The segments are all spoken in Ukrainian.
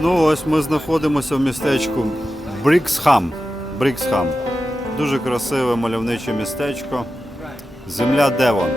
Ну ось ми знаходимося в містечку Бріксхам. Бріксхам. Дуже красиве мальовниче містечко. Земля Девон.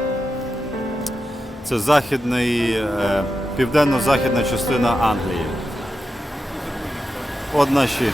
Це західний, е, південно-західна частина Англії. От наші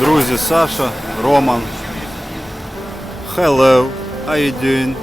друзі Саша, Роман. Hello, how you doing?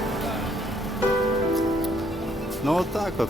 Ну от от.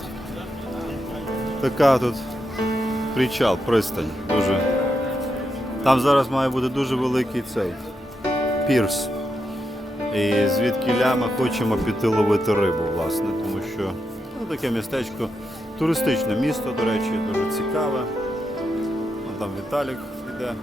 Така тут причал, пристань. Дуже. Там зараз має бути дуже великий цей пірс. І звідки ми хочемо піти ловити рибу, власне, тому що ну, таке містечко, туристичне місто, до речі, дуже цікаве. Вон там Віталік йде.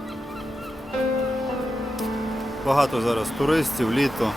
Багато зараз туристів, літо.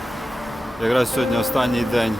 Якраз сьогодні останній день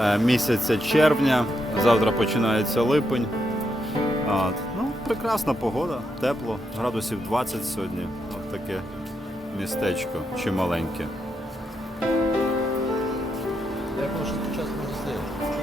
е, місяця червня, завтра починається липень. От. Ну, прекрасна погода, тепло, градусів 20 сьогодні. От таке містечко чи маленьке. Я прошу час стояти.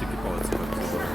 Тільки палець так забирай.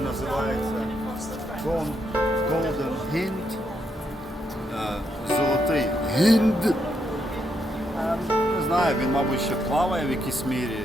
Називається Golden Hind. Е, Золотий гінд. Знаю, він, мабуть, ще плаває в якійсь мірі.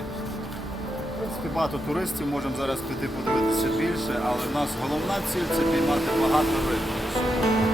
Багато туристів, можемо зараз піти подивитися більше, але в нас головна ціль це піймати багато риби.